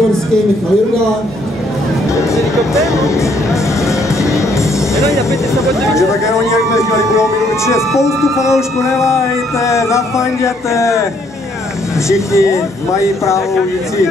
Fajruga. Takže tak jenom jak jsme říkali, budou mít určitě spoustu fanoušků, neváhejte, zafanděte. Všichni mají právo jít si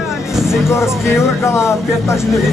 Sikorský Jurkala, 45,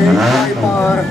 je tady pár.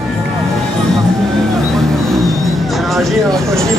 Náží na letošní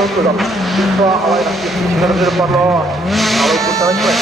barvku. ale naštěstí všechno dobře dopadlo a už se nešle.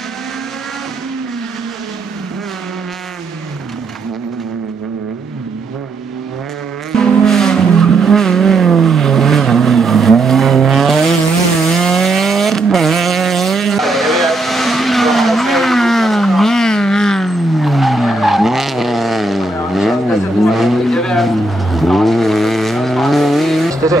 Čtyři.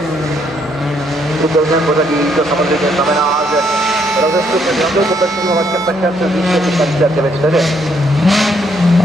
V průběžném pořadí to samozřejmě znamená, že rozestup mezi Ondou Kopečkem a Vaškem Pečem se zvýší 4.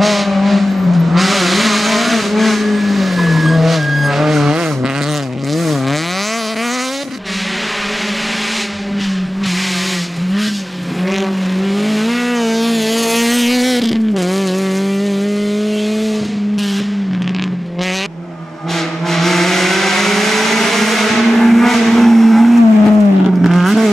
Aha.